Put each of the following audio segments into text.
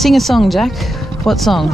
Sing a song, Jack. What song?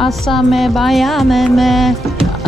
Asame bayameme,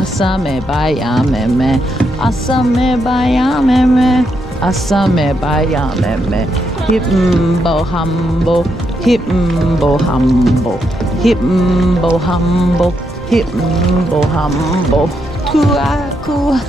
asame bayameme, asame bayameme, asame bayameme. Hipmbo humbo, hipmbo humbo, hipmbo humbo, hipmbo humbo. Kua kua,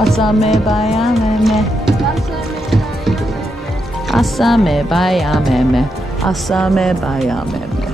asame bayameme, asame bayameme, asame bayameme.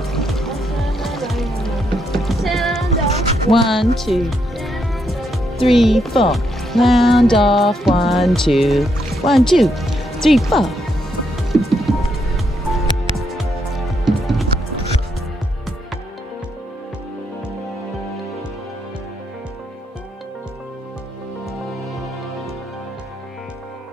Sound off. One, two, three, four. Round off. One, two, one, two, three, four.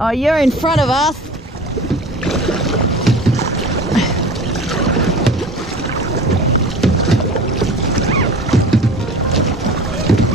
Oh, you're in front of us.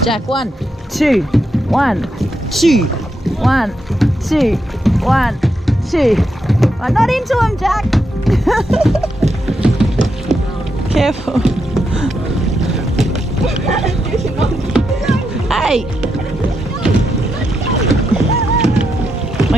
Jack, one, two, one, two, one, two, one, two. I'm not into him, Jack. Careful. hey.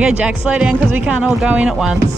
Okay, Jack, slow down because we can't all go in at once.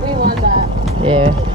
We won that. Yeah.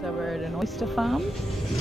So we're at an oyster farm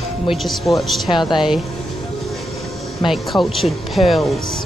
and we just watched how they make cultured pearls.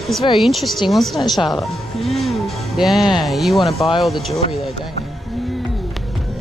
It was very interesting, wasn't it, Charlotte? Hmm. Yeah, you want to buy all the jewellery though, don't you?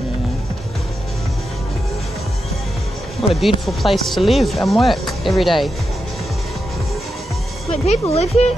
Yeah. What a beautiful place to live and work every day. Wait, people live here?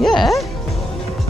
Yeah,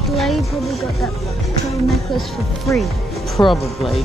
The lady probably got that pearl necklace for free. probably.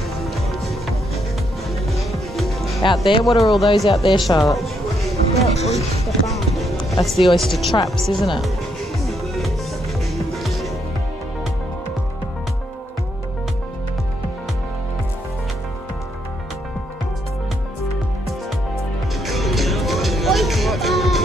Out there, what are all those out there, Charlotte? That's the oyster traps, isn't it?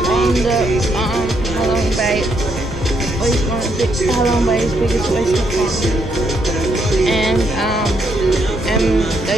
on the um, Halong Bay, biggest oyster.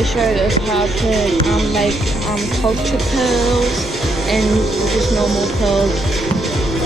They showed us how to um, make um, culture pearls and just normal pearls,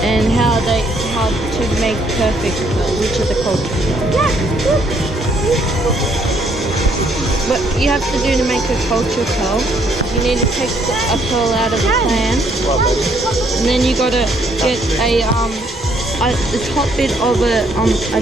and how they how to make perfect pearls, which are the culture pearls. What you have to do to make a culture pearl, you need to take the- a pearl out of the plant, and then you gotta get a um the top bit of a um a,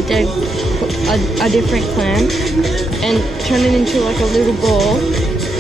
a, a different plant and turn it into like a little ball,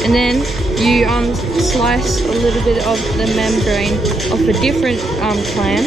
and then you um slice a little bit of the membrane of a different um, clam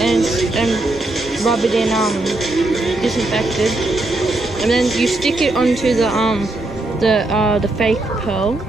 and and rub it in um disinfected, and then you stick it onto the um the uh, the fake pearl,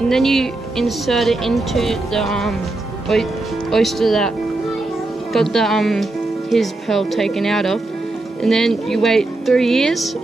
and then you insert it into the um oyster that got the um his pearl taken out of, and then you wait three years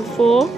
before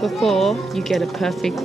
before you get a perfect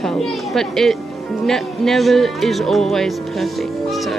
pearl. But it ne- never is always perfect. So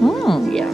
Hmm. yeah.